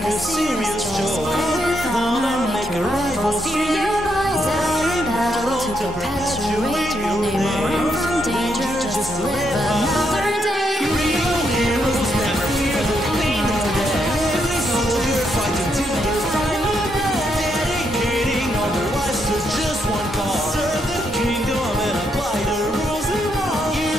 make a serious choice. Wanna make a rival fear. Battle to perpetuate your name. Danger, just a.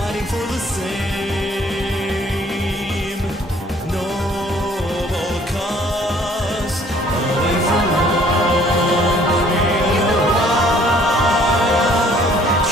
fighting for the same noble cause. Away from home in the wild,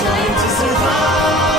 trying to survive.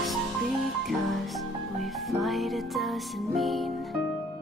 Just Because we fight, it doesn't mean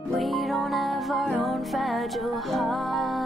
we don't have our own fragile hearts.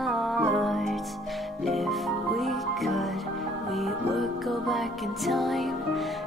Back in time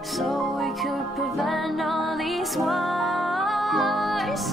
so we could prevent all these wars.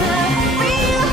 The real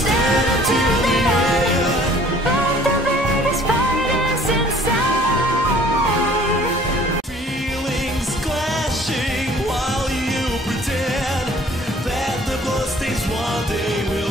stand to the end, but the biggest fight is inside. Feelings clashing while you pretend that the one day will.